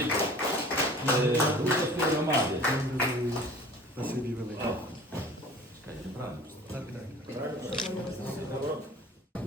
е, Грузовської громади. Спасибі велике. Чекайте, правильно.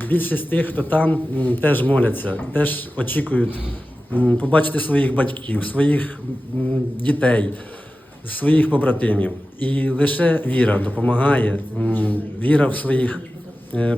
Більшість тих, хто там, теж моляться, теж очікують побачити своїх батьків, своїх дітей, своїх побратимів. І лише віра допомагає, віра в своїх е,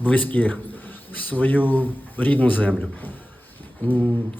близьких, в свою рідну землю.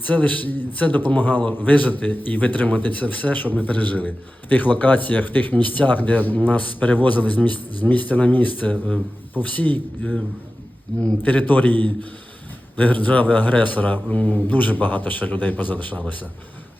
Це лише це допомагало вижити і витримати це все, що ми пережили. В тих локаціях, в тих місцях, де нас перевозили з місця, з місця на місце, е, по всій е, території держави-агресора дуже багато ще людей позалишалося.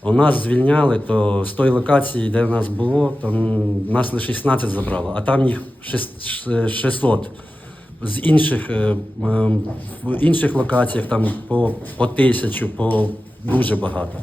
У нас звільняли, то з тої локації, де нас було, то нас лише 16 забрало, а там їх шест- 600 з інших, е, в інших локаціях там по, по тисячу, по дуже багато.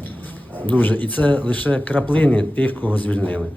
Дуже. І це лише краплини тих, кого звільнили.